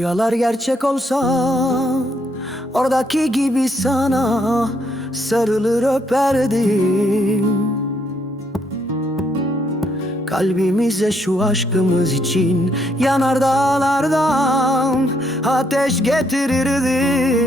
Rüyalar gerçek olsa Oradaki gibi sana Sarılır öperdim. Kalbimize şu aşkımız için Yanar dağlardan Ateş getirirdim.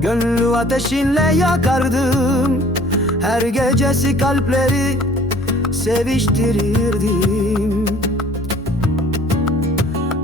Gönlü ateşinle yakardım Her gecesi kalpleri Seviştirirdim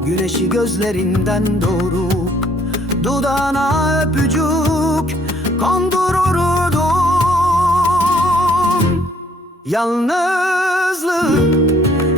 Güneşi gözlerinden doğru Dudağına öpücük kondururdum Yalnızlık,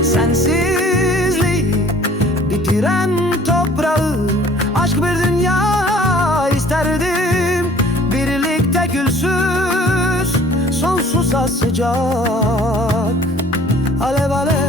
sensizlik Bitiren toprağı Aşk bir dünya isterdim. Birlikte gülsüz Sonsuza sıcak Alev alev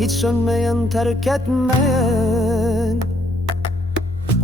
hiç sönmeyen terk etmeyen.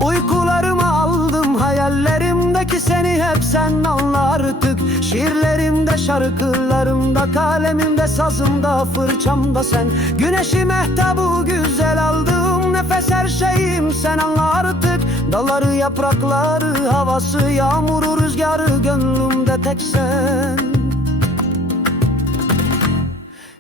Uykularımı aldım hayallerimdeki seni hep sen anla artık Şiirlerimde şarkılarımda kalemimde sazımda fırçamda sen. Güneşi mehtabı güzel aldığım nefes her şeyim sen anla artık Dalları yaprakları havası yağmuru rüzgarı gönlümde tek sen.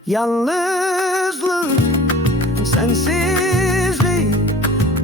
Yalnızlık, sensizlik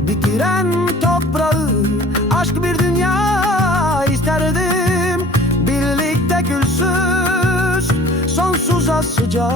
Bitiren toprağı Aşk bir dünya isterdim. Birlikte gülsüz Sonsuza sıcak.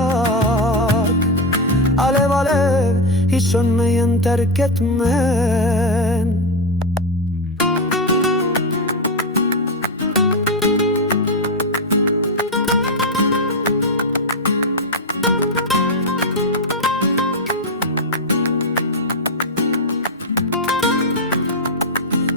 Alev alev hiç sönmeyen terk etmen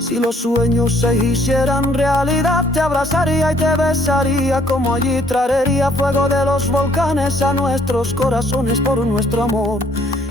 Si los sueños se hicieran realidad, te abrazaría y te besaría como allí traería fuego de los volcanes a nuestros corazones por nuestro amor.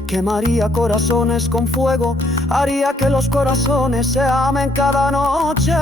Quemaría corazones con fuego, haría que los corazones se amen cada noche.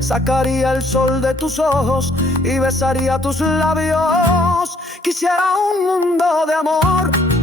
Sacaría el sol de tus ojos y besaría tus labios. Quisiera un mundo de amor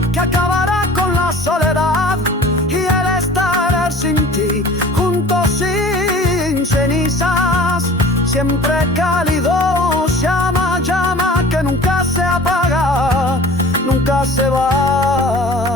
siempre cálido, llama, llama que nunca se apaga, nunca se va.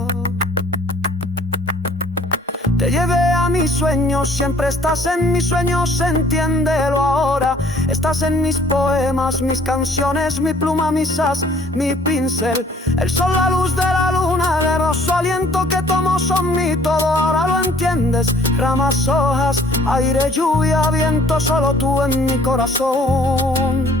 Te llevé a mis sueños, siempre estás en mis sueños, entiéndelo ahora. Estás en mis poemas, mis canciones, mi pluma, mis as, mi pincel. El sol, la luz de la luna, el hermoso aliento que tomo son mi todo. Ahora entiendes. Ramas, hojas, aire, lluvia, viento, solo tú en mi corazón.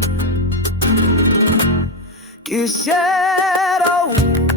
Quisiera un,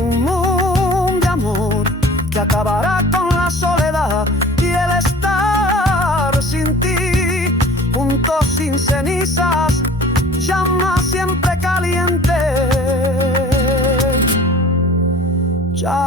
un mundo de amor que acabará con la soledad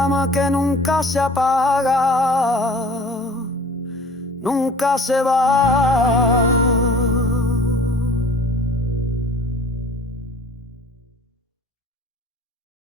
llama que nunca se apaga, nunca se va.